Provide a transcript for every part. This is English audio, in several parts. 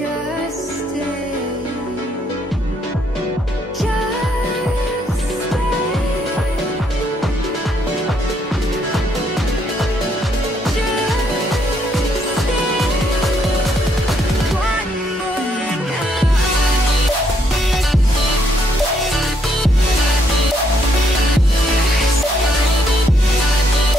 Stay.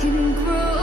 can grow